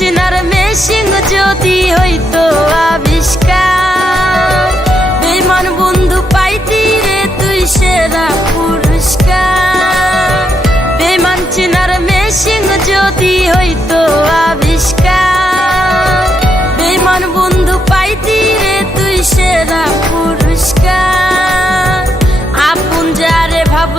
রচনার মেশিং যদি হইতো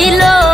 tranquilo.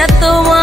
set the one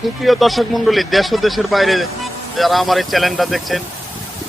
সুপ্রিয় দর্শক মন্ডলী, দেশ ও দেশের বাইরে যারা আমার এই চ্যানেলটা দেখছেন,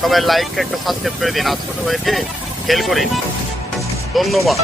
সবাই লাইক একটা সাবস্ক্রাইব করে দিন। আজ ছোটো ভাইকে খেল করি ধন্যবাদ।